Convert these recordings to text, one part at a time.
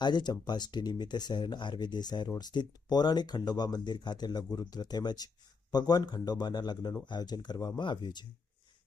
આજે ચંપાષ્ટી નિમિત્તે શહેરના આરવી દેસાઈ રોડ સ્થિત પૌરાણિક ખંડોબા મંદિર ખાતે લઘુરુદ્ર તેમજ ભગવાન ખંડોબાના લગ્નનું આયોજન કરવામાં આવ્યું છે.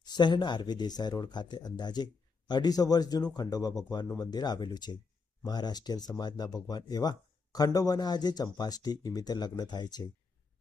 શહેરના આરવી દેસાઈ રોડ ખાતે અંદાજે અઢીસો વર્ષ જૂનું ખંડોબા ભગવાનનું મંદિર આવેલું છે. મહારાષ્ટ્રીયન સમાજના ભગવાન એવા ખંડોબાના આજે ચંપાષ્ટી નિમિત્તે લગ્ન થાય છે.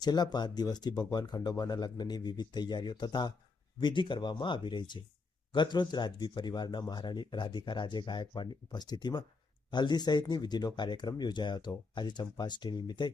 છેલ્લા પાંચ દિવસથી ભગવાન ખંડોબાના લગ્નની વિવિધ તૈયારીઓ તથા વિધિ કરવામાં આવી રહી છે. ગતરોજ રાજવી પરિવારના મહારાણી રાધિકા રાજે ગાયકવાડની ઉપસ્થિતિમાં હલ્દી સહિતની વિધિનો કાર્યક્રમ યોજાયો હતો. આજે ચંપાષ્ટમી નિમિત્તે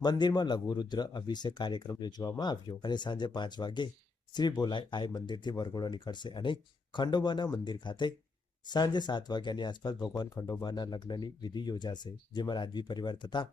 મંદિરમાં લઘુરુદ્ર અભિષેક કાર્યક્રમ યોજવામાં આવ્યો અને સાંજે પાંચ વાગે શ્રી બોલાઈ આઈ મંદિરથી વરઘોડો નીકળશે અને ખંડોબાના મંદિર ખાતે સાંજે સાત વાગ્યાની આસપાસ ભગવાન ખંડોબાના લગ્નની વિધિ યોજાશે, જેમાં રાજવી પરિવાર તથા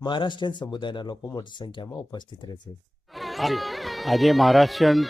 મહારાષ્ટ્રીયન સમુદાયના લોકો મોટી સંખ્યામાં ઉપસ્થિત રહેશે. આજે મહારાષ્ટ્રીયન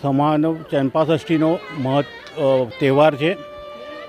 સમાન ચંપાષષ્ઠીનો મહત્વ તહેવાર છે.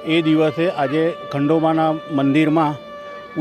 એ દિવસે આજે ખંડોબાના મંદિરમાં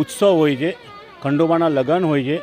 ઉત્સવ હોય છે. ખંડોબાના લગ્ન હોય છે.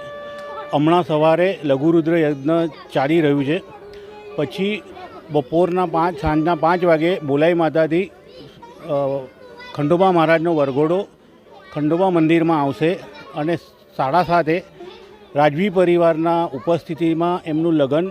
હમણાં સવારે લઘુરુદ્ર યજ્ઞ ચાલી રહ્યું છે. પછી બપોરના પાંચ, સાંજના પાંચ વાગે બોલાઈ માતાથી ખંડોબા મહારાજનો વરઘોડો ખંડોબા મંદિરમાં આવશે અને સાડા સાતે રાજવી પરિવારના ઉપસ્થિતિમાં એમનું લગ્ન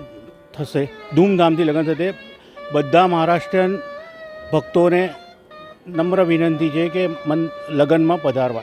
થશે. ધૂમધામથી લગ્ન થશે. બધા મહારાષ્ટ્રીયન ભક્તોને નમ્ર વિનંતી છે કે મન લગ્નમાં પધારવા.